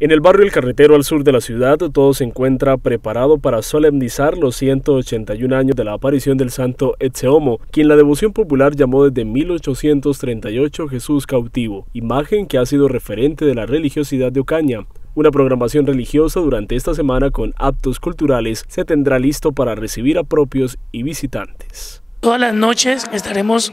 En el barrio El Carretero al sur de la ciudad, todo se encuentra preparado para solemnizar los 181 años de la aparición del santo Etzeomo, quien la devoción popular llamó desde 1838 Jesús cautivo, imagen que ha sido referente de la religiosidad de Ocaña. Una programación religiosa durante esta semana con actos culturales se tendrá listo para recibir a propios y visitantes. Todas las noches estaremos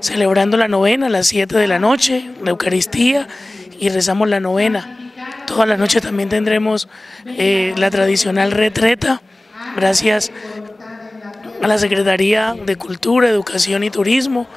celebrando la novena a las 7 de la noche, la Eucaristía y rezamos la novena. Toda la noche también tendremos eh, la tradicional retreta, gracias a la Secretaría de Cultura, Educación y Turismo,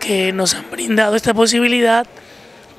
que nos han brindado esta posibilidad.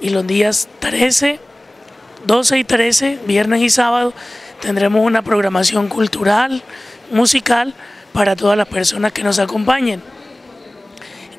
Y los días 13, 12 y 13, viernes y sábado, tendremos una programación cultural, musical, para todas las personas que nos acompañen.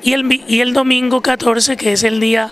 Y el, y el domingo 14, que es el día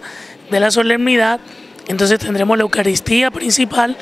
de la solemnidad, entonces tendremos la Eucaristía principal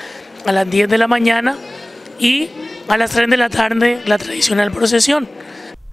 a las 10 de la mañana y a las 3 de la tarde la tradicional procesión.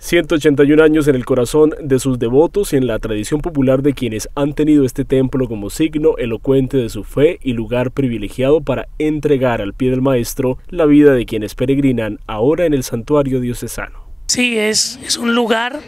181 años en el corazón de sus devotos y en la tradición popular de quienes han tenido este templo como signo elocuente de su fe y lugar privilegiado para entregar al pie del Maestro la vida de quienes peregrinan ahora en el santuario diocesano. Sí, es, es un lugar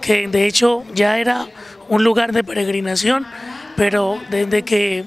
que de hecho ya era un lugar de peregrinación, pero desde que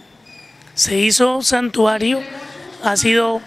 se hizo santuario, ha sido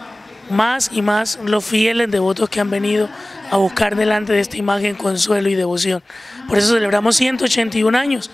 más y más los fieles devotos que han venido a buscar delante de esta imagen consuelo y devoción. Por eso celebramos 181 años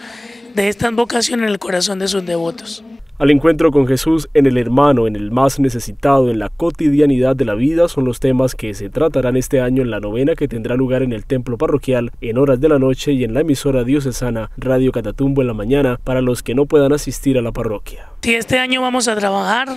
de esta vocación en el corazón de sus devotos. Al encuentro con Jesús en el hermano, en el más necesitado, en la cotidianidad de la vida son los temas que se tratarán este año en la novena que tendrá lugar en el templo parroquial en horas de la noche y en la emisora diocesana Radio Catatumbo en la mañana para los que no puedan asistir a la parroquia. Sí, este año vamos a trabajar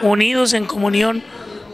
unidos en comunión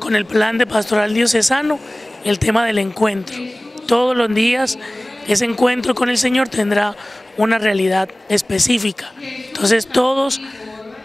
con el plan de pastoral diocesano, el tema del encuentro. Todos los días ese encuentro con el Señor tendrá una realidad específica. Entonces todos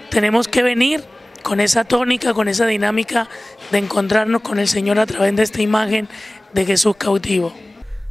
tenemos que venir con esa tónica, con esa dinámica de encontrarnos con el Señor a través de esta imagen de Jesús cautivo.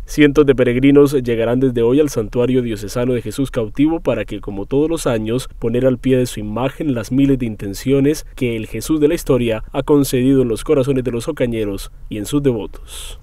Cientos de peregrinos llegarán desde hoy al santuario diocesano de Jesús cautivo para que, como todos los años, poner al pie de su imagen las miles de intenciones que el Jesús de la historia ha concedido en los corazones de los ocañeros y en sus devotos.